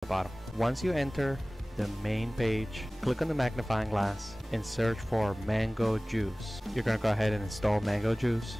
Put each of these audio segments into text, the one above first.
the bottom. Once you enter the main page, click on the magnifying glass and search for Mango Juice. You're gonna go ahead and install Mango Juice.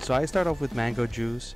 So I start off with Mango Juice.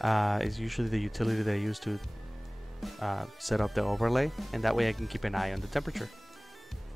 Uh, is usually the utility that I use to uh, set up the overlay, and that way I can keep an eye on the temperature.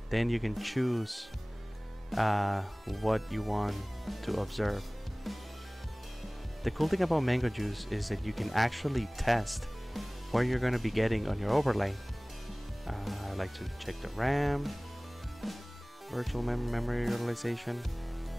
Then you can choose uh, what you want to observe. The cool thing about Mango Juice is that you can actually test where you're going to be getting on your overlay. Uh, I like to check the RAM, virtual mem memory utilization,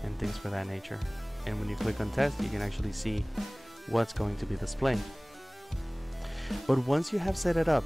and things for that nature. And when you click on test, you can actually see what's going to be displayed. But once you have set it up,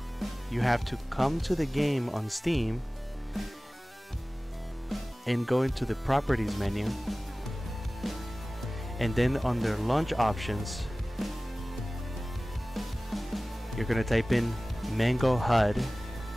you have to come to the game on Steam and go into the properties menu and then under launch options you're gonna type in mango HUD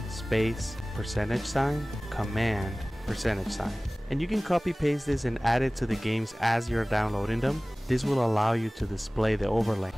space percentage sign command percentage sign. And you can copy paste this and add it to the games as you're downloading them. This will allow you to display the overlay.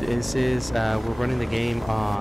This is uh, we're running the game on